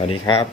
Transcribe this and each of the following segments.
วัสดีครับ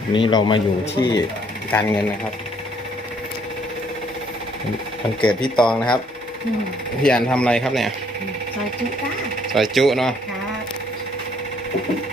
วันนี้เรามาอยู่ที่การเงินนะครับวันเกิดพี่ตองนะครับอืมพี่อันทำอะไรครับเนี่ยซอยจุก้าซอยจุเนาะครับ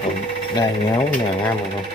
ผมได้เงี้ยวเหนืองามเลยเนาะ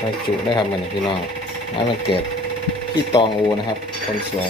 ซอยจุได้ครับมันนี้พี่น้องงานวันเกิดพี่ตองอูนะครับ คนสวย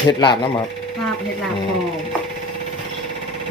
เฮ็ดลาบน้ำครับครับ เห็ดลาบหอ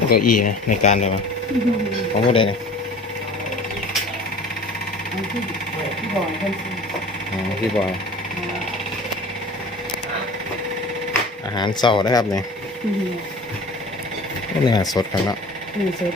มเก้าอี้นะในการเลยวะของผู้ใดเนี่ยอันที่ที่บอกเป็นสิอ๋อพี่บอยอาหารเสาร์นะครับเนี่ยอืมเนื้อสดครับเนาะนี่สุด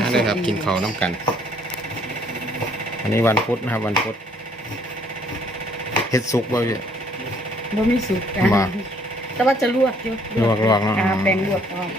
มาเลยครับกินข้าวน้ำกันวันนี้วันพุธนะครับ วันพุธเฮ็ดซุกบ่พี่บ่มีสุกจ้ะมา แต่ว่าจะลวกอยู่ลวกลวกเนอะอ่แป้งลวกพร้อม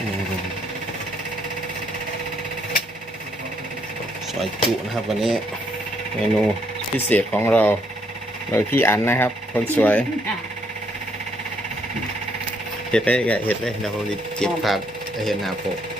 อืมซอยจุนะครับวันนี้ เมนูพิเศษของเรา โดยพี่อันนะครับ คนสวยเห็ดเลยแกเห็ดเลยเดี๋ยวผมจะจิบครับจะเห็นหน้าผม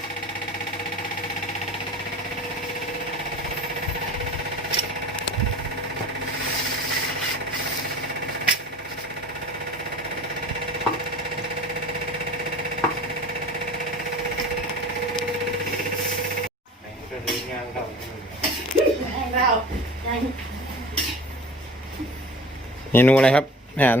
เมนูอะไรครับแม่อัน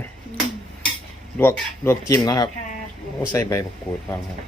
ลวกลวกจิ้มเนาะครับครับโอ้ใส่ใบมะกรูดฟังครับ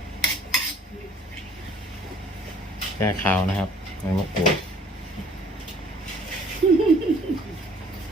แก้ขาวนะครับใบมะกรูด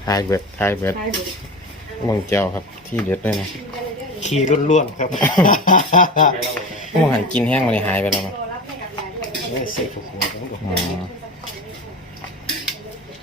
ทายเบิดทายเบิดใช่เลยมึงเจียวครับ ที่เด็ดเลยนะขี้ล้วนๆครับโอ้หันกินแห้งมาเลยหายไปแล้วมั้งไม่เสียทุกคนทั้งหมดอ๋อ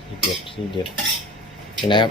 ที่เด็ดที่เด็ดเป็นไงครับ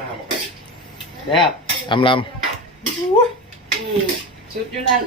แซ่บอำลอืมสุดอยู่นั่น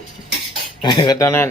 ำ ก็ตอนนั้น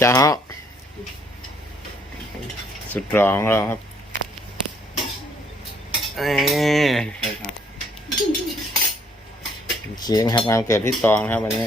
จ้าเฮาสุดรองของเราครับเอ้ยครับเค้กครับงานเกิดพี่ตองครับวันนี้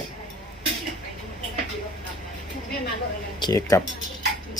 เค้กกับ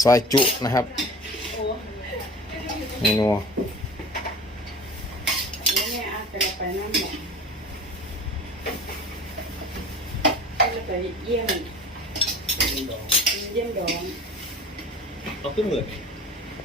ซอยจุนะครับเมนูนี่แม่ อาจจะไปน้ำหมอกจะไปเยี่ยมเยี่ยมดองเอาขึ้นเหมือน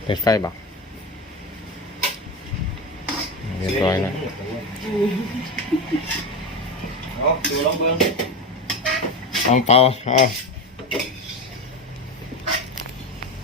เปิดไฟบ่เรียบร้อยแล้วเอาดูลองเบิ้งเอาเปล่าเอา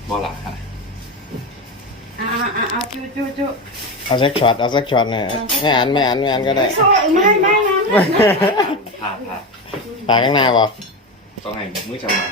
บอลละอ่าอ่าเอาจุจุจุ เอาสักช็อตเอาสักช็อตหน่อยไม่อ่านไม่อ่านไม่อ่านก็ได้ไม่ไม่นะไม่ผ่าผ่าตาข้างหน้าบ่ต้องให้มือชำนาญ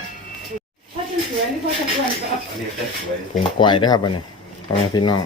พ่อจะสวยนี่พ่อจะอ้วนก็อันนี้เต้สวยผงกล้วยด้วยครับวันนี้พ่อแม่พี่น้อง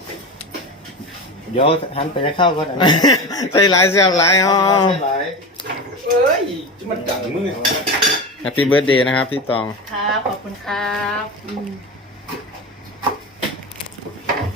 เดี๋ยวหันไปจะเข้าก็ได้ใส่หลายเสียบหลายอ๋อเอ้ยมันจังมือแฮปปี้เบิร์ดเดย์นะครับพี่ตอง ครับขอบคุณครับอืม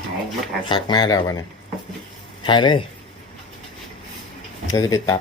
เอามาถ่ายพักมาแล้ววันนี้ ถ่ายเลยเราจะไปตัด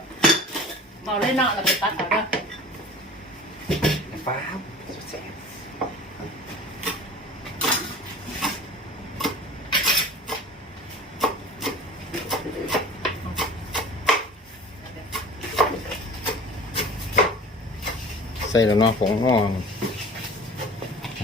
เมาเล่นเนาะเราไปตัดเอาเด้อฟ้าบแซ่บใส่แล้วเนาะผงเนาะ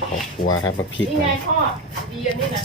ขอบครัวครับมาพริกนี่มาไงพ่อเบียร์นี่นะ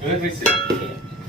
เอ้ยไม่เสีย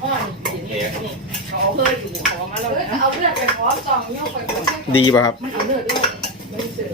พ่อนี่เบียร์นี่นี่เขาเอาเพื่อนอยู่ขอมาแล้วนะเอาเพื่อนไปขอซองย่อไปขอดีป่ะครับมันเอาเลือดด้วยไม่เสือ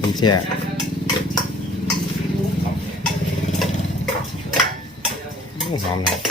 ผมเชื่ออื้อหอมนะครับ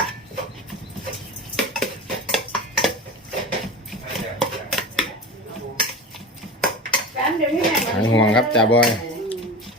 แฟนเดี๋ยวนี้แม่หายห่วงครับจ่าบอย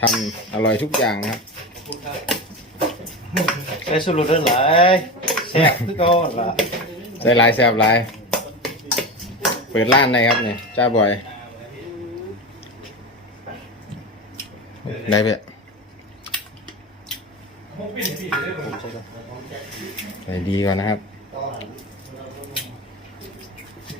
ทำอร่อยทุกอย่างนะครับใส่ส่สุรุดหลายแซ่บคือเก่าหั่นล่ะใส่ลายแซ่บลายเปิดร้านได้ครับเนี่ยจ้าบ่อยได้เพี่ยใส่ดีกว่านะครับ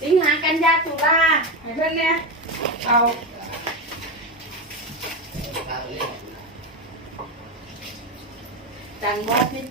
สิงหากันยาตุลาให้เพื่อนเนี่ยเอา จังบอสนี่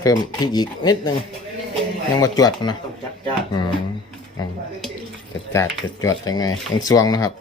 เพิ่มพริกอีกนิดนึงยังมาจวดนะต้องจัดจ้านอืมเอาจัดจัดจัดจวดจังไงยังซวงนะครับ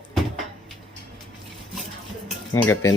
มันก็เป็น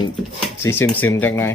สีซึมซึมๆจังหน่อย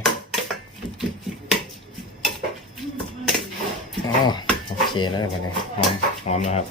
อ๋อโอเคแล้วไปเลยหอมหอมนะครับ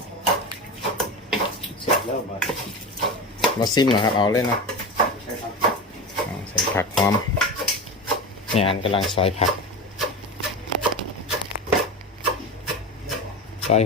เสร็จแล้วบัดมาซิมหน่อยครับเอาเลยเนาะใช่ครับ เอาใส่ผักหอมเนี่ยอันกำลังซอยผักซอย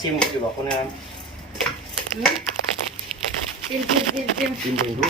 ชิมอยู่บอกคนนั้น จิ้มจิ้มจิ้มจิ้มชิมเบิ่งดู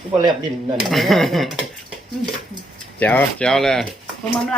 กูบ่แลบลิ้นนั่นแจ๋วแจ๋วเลยผมมันล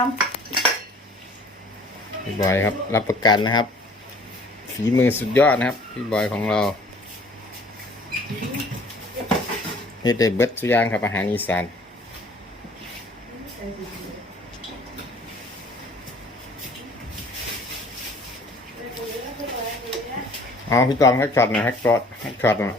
พี่บอยครับ รับประกันนะครับ ฝีมือสุดยอดนะครับ พี่บอยของเราเฮ็ดได้เบิดสุดอยางครับอาหารอีสาน อ๋อพี่ตองแฮกช็อตหน่อยแฮกช็อตแฮกช็อตหน่อย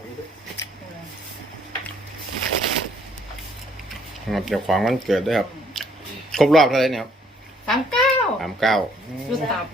ครับเดี๋ยวของวันเกิดด้วยครับ ครบรอบเท่าไหร่เนี่ยครับำสามเก้าสามเก้าดูตับ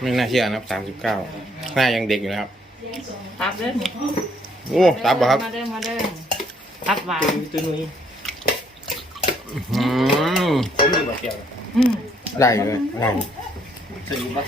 ไม่น่าเชื่อนะครับสามสิบเก้าหน้ายังเด็กอยู่นะครับ ตับเด้อโอ้ตับเหรอครับมาเด้อมาเด้อตับหวานตึงตึงนุ้ยอืมผมอยู่บ่แก้วอืมได้อยู่เลยได้สนิทบ่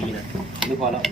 ดีๆนะนึกพอแล้ว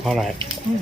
เพราะอะไรอืม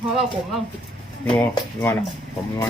เพราะว่าผมต้องนัวนัวนะผมนัว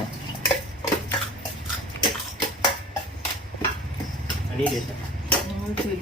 อันนี้เด็ดอืมคือ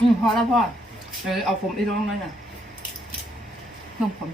อืมพอแล้วพ่อเออเอาผมอีกร้องเลยน่ะน้องผม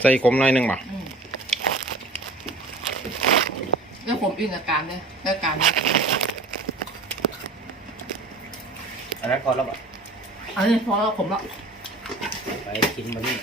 ใส่ขมหน่อยหนึงป่ะอืม แล้วผมอินกับการเลยแล้วการเนี่ยอันนั้นพอแล้วบ่อันนี้พอแล้วผมละไปกินมานี่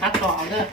คัดต่อเอาเด้อ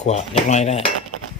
ขวเล็กน้อยได้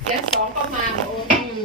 เจ็ดสองก็มาโอ้อืม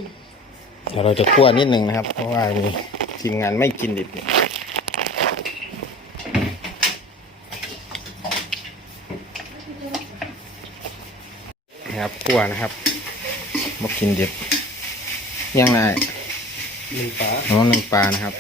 เดี๋ยวเราจะคั่วนิดนึงนะครับ เพราะว่ามีทีมงานไม่กินดิบเนี่ย นะครับคั่วนะครับมากินดิบยังไงหนึ่งฝาน้องนึ่งปลานะครับ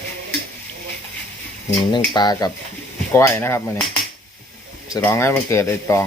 มีนึ่งปลากับก้อยนะครับมันนี้ฉลองงานวันเกิดไอ้ตอง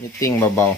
มิตติ้งเบาๆ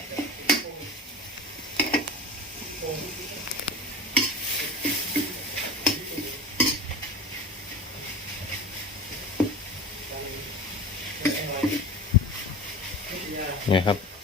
เนี่ยครับ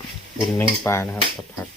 บุญนึ่งปลานะครับกับผัก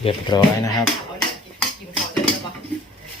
เรียบร้อยนะครับกินเขาเด้อปะ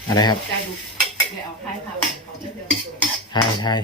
อะไรครับใจดูเดี๋ยวเอาท้ายพาเขาเด้อใช่ใช่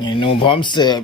เมนูพร้อมเสิร์ฟ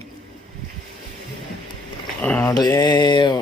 เอาเร็ว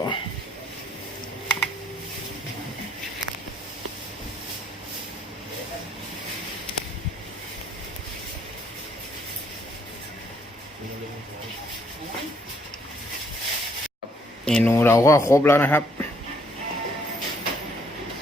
เมนูเราก็ครบแล้วนะครับ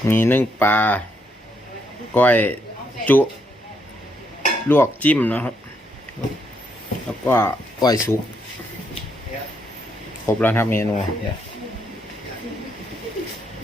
มีนึ่งปลา ก้อยจุ ลวกจิ้มนะครับ แล้วก็ก้อยซุปครบแล้วครับเมนู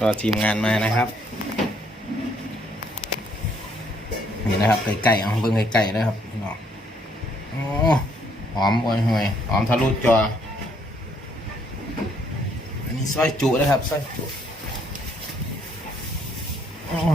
รอทีมงานมานะครับ นี่นะครับไก่ๆเอาเบิ่งไก่ๆนะครับนองโอ้หอมอ่อนห่วยหอมทะลุจอ อันนี้ซอยจุนะครับซอยจุ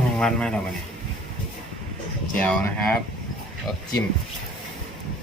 มงวันมากแล้ววันนี้แจวนะครับแล้วจิ้ม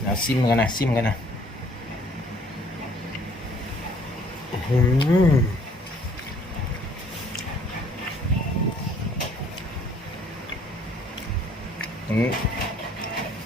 แล้วซิมกันนะซิมกันนะอื้อหืม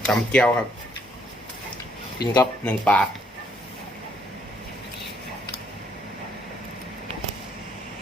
ตำเกี๊ยวครับ กินกับหนึ่งปลา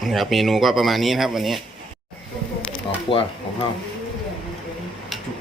นี่ครับเมนูก็ประมาณนี้นะครับวันนี้ขอคั่วของเราจุก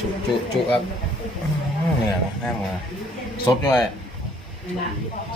จุกจุกจุกครับ อื้อเนี่ยหน้ามือสดด้วย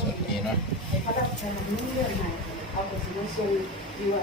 สดดีเนาะ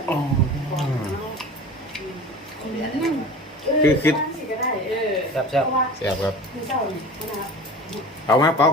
อ๋อคือคือแซ่บแซ่บเสียบครับ เอามาเปล่า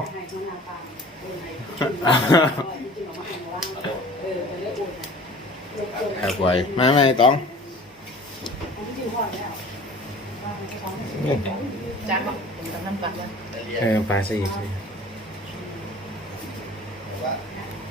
แอบไว้มาไหมตองจา นบอกผมกับน้ำปลาแล้วเออปลาซะอีก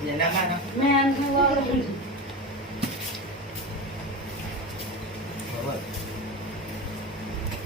อย่านั่งมากนะแม่ไม่ว่า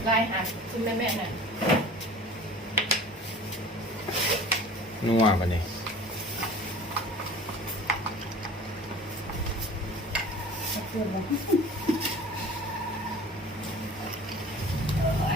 ไล่หาคุณแม่แม่น่ะนัวปะเนี่ย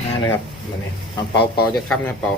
น่าเลยครับ วันนี้เอาเปาเปาจะค้ำนะเปา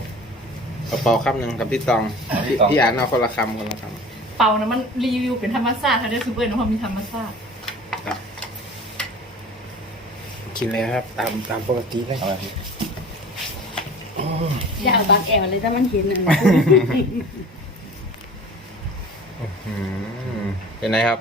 เอาเปาค้ำหนึ่งกับพี่ตองพี่พี่อ่านเอาคนละคำคนละคเป่านะมันรีวิวเป็นธรรมชาติค่ะได้ซูเปอร์นะเพราะมีธรรมชาติำกินเลยครับ ตามตามปกติเลยเอาไปอย่าเอาปากแอวเลยถ้ามันเห็นอะอืมเป็นไงครับ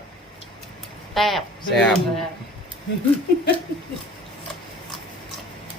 แซ่บแซ่บ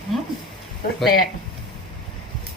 อืม ตัวแตก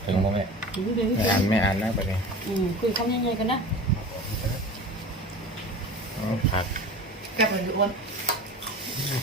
ถึงโมแม่ดึงดึงไม่อ่านไม่อ่านนะประเด็นอืมคุยคำยังไงกันนะผักแซ่บเลยอ้วน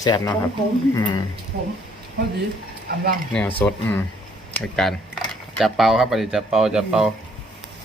แซ่บเนาะครับอืมผมพอดีอันลังเนื้อสด อืมรายการจับเปาครับประเดี๋ยวจับเปาจับเปา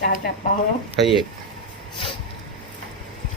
ตาจับเปาแล้วพระเอก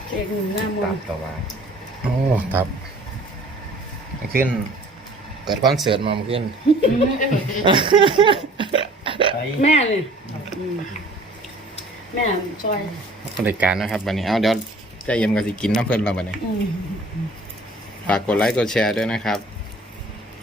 เอกหนึ่งหน้ามืตาอมต่อมาโอ้ครับ ขึ้น เปิดคอนเสิร์ตมาขึ้นไปแม่เลยอืมแม่ซอยรายการนะครับวันนี้เอาเดี๋ยวใจเย็นกันสิกินน้ำเพื่อนเราบันนี้อืมฝากกดไลค์กดแชร์ด้วยนะครับ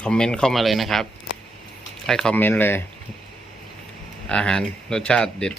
คอมเมนต์เข้ามาเลยนะครับ ให้คอมเมนต์เลย อาหารรสชาติเด็ด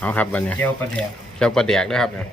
เอาครับวันนี้เจียวปลาแดกเจ้าปลาแดกด้วยครับเนี่ย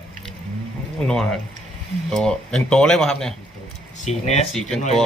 โอ้นัวครับ โตเป็นโตเลยป่ะครับเนี่ย สีกเนี่ยสีกเป็นตัว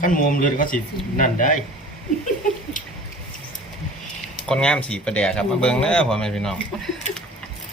ขั้นมุมเลือดก็สีนั่นได้คนงามสีปลาแดกครับมาเบิ่งเนอะพ่อแม่พี่น้อง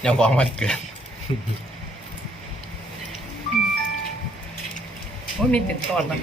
อยังของมันเกิดโอ้ยมีติดตอดมา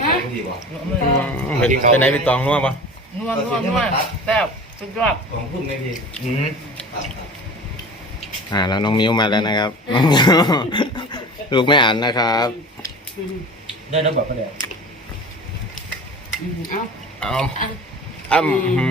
เป็นเป็นไหนไปตองนัวปะนัวนัวนัวแซ่บสุดยอดของพุ่มไม่พี่อืมอ่าแล้วน้องมิ้วมาแล้วนะครับน้องมิ้ว ลูกไม่อ่านนะครับ ได้แล้วแบบปลาแดกอืมเอาเอาอ้ำหื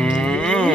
ม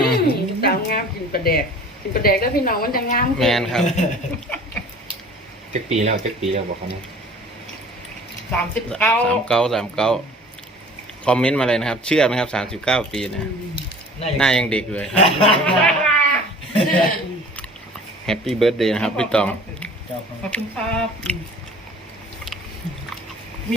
สาวงามกินปลาแดกกินปลาแดกแล้วพี่น้องมันจะงามแมนครับจักปีแล้วจักปีแล้วบอกเขานะสามสิบเก้าสามเก้าสามเก้าคอมเมนต์มาเลยนะครับ เชื่อไหมครับสามสิบเก้าปีนะหน้ายังเด็กเลยครับแฮปปี้เบิร์ดเดย์นะครับพี่ตองเจ้าของขอบคุณครับ